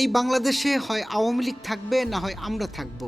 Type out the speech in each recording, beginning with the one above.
এই বাংলাদেশে হয় আওয়ামী লীগ থাকবে, না হয় আমরা থাকব।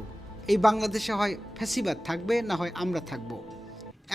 এই বাংলাদেশে হয় ফ্যাসিবাদ থাকবে, না হয় আমরা থাকব।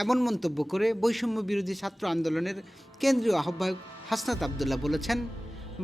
এমন মন্তব্য করে বৈষম্য বিরোধী ছাত্র আন্দোলনের কেন্দ্রীয় আহ্বায়ক হাসনাত আবদুল্লাহ বলেছেন,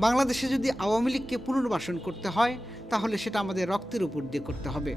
বাংলাদেশে যদি আওয়ামী লীগকে পুনর্বাসন করতে হয়, তাহলে সেটা আমাদের রক্তের উপর দিয়ে করতে হবে।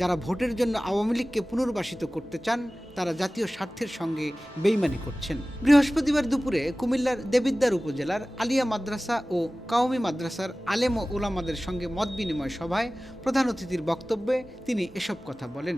যারা ভোটের জন্য আওয়ামী লীগকে পুনর্বাসিত করতে চান, তারা জাতীয় স্বার্থের সঙ্গে বেইমানি করছেন। বৃহস্পতিবার দুপুরে কুমিল্লার দেবিদ্দার উপজেলার আলিয়া মাদ্রাসা ও কাওমি মাদ্রাসার আলেম ও ওলামাদের সঙ্গে মত বিনিময় সভায় প্রধান অতিথির বক্তব্যে তিনি এসব কথা বলেন।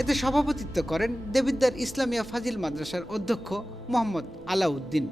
এতে সভাপতিত্ব করেন দেবিদ্দার ইসলামিয়া ফাজিল মাদ্রাসার অধ্যক্ষ মোহাম্মদ আলাউদ্দিন।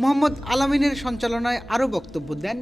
মোহাম্মদ আলামিনের সঞ্চালনায় আরও বক্তব্য দেন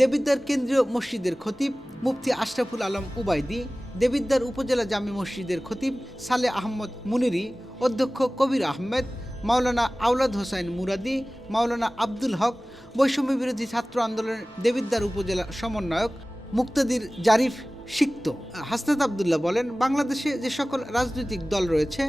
দেবিদ্দার কেন্দ্রীয় মসজিদের খতিব মুফতি আশরাফুল আলম উবাইদি দেবিদ্দার উপজেলা জামি মসজিদের খতিব সালে আহমদ মুনিরি, অধ্যক্ষ কবির আহমেদ, মাওলানা আওলাদ হোসাইন মুরাদি, মাওলানা আব্দুল হক, বৈষম্য বিরোধী ছাত্র আন্দোলনের দেবিদ্দার উপজেলা সমন্বয়ক মুক্তাদির জারিফ সিক্ত। হাসনাত আবদুল্লাহ বলেন, বাংলাদেশে যে সকল রাজনৈতিক দল রয়েছে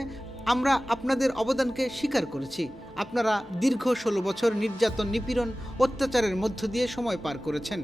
আমরা আপনাদের অবদানকে স্বীকার করেছি। আপনারা দীর্ঘ ষোলো বছর নির্যাতন, নিপীড়ন, অত্যাচারের মধ্য দিয়ে সময় পার করেছেন।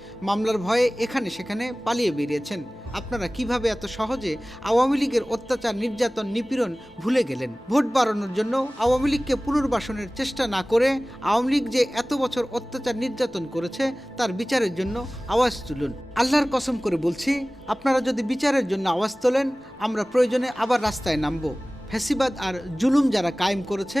মামলার ভয়ে এখানে সেখানে পালিয়ে বেরিয়েছেন। আপনারা কীভাবে এত সহজে আওয়ামী লীগের অত্যাচার, নির্যাতন, নিপীড়ন ভুলে গেলেন? ভোট বাড়ানোর জন্য আওয়ামী লীগকে পুনর্বাসনের চেষ্টা না করে আওয়ামী লীগ যে এত বছর অত্যাচার, নির্যাতন করেছে, তার বিচারের জন্য আওয়াজ তুলুন। আল্লাহর কসম করে বলছি, আপনারা যদি বিচারের জন্য আওয়াজ তোলেন, আমরা প্রয়োজনে আবার রাস্তায় নামবো। ফ্যাসিবাদ আর জুলুম যারা কায়েম করেছে,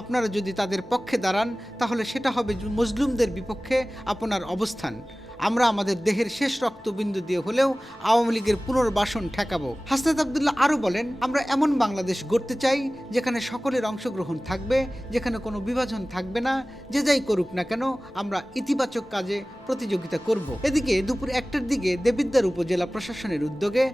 আপনারা যদি তাদের পক্ষে দাঁড়ান, তাহলে সেটা হবে মজলুমদের বিপক্ষে আপনার অবস্থান। আমরা আমাদের দেহের শেষ রক্তবিন্দু দিয়ে হলেও আওয়ামী লীগের পুনর্বাসন ঠেকাবো। হাসনাত আবদুল্লাহ আরও বলেন, আমরা এমন বাংলাদেশ গড়তে চাই যেখানে সকলের অংশগ্রহণ থাকবে, যেখানে কোনো বিভাজন থাকবে না, যে যাই করুক না কেন, আমরা ইতিবাচক কাজে প্রতিযোগিতা করব। এদিকে দুপুর একটার দিকে দেবিদ্দার উপজেলা প্রশাসনের উদ্যোগে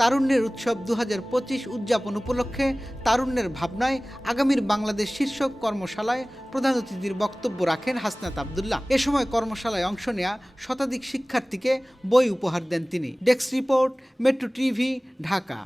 তারুণ্যের উৎসব দু হাজার পঁচিশ উদযাপন উপলক্ষে তারুণ্যের ভাবনায় আগামীর বাংলাদেশ শীর্ষক কর্মশালায় প্রধান অতিথির বক্তব্য রাখেন হাসনাত আবদুল্লাহ। এ সময় কর্মশালায় অংশ নেয়া শতাধিক শিক্ষার্থীকে বই উপহার দেন তিনি। Desk report Metro TV Dhaka.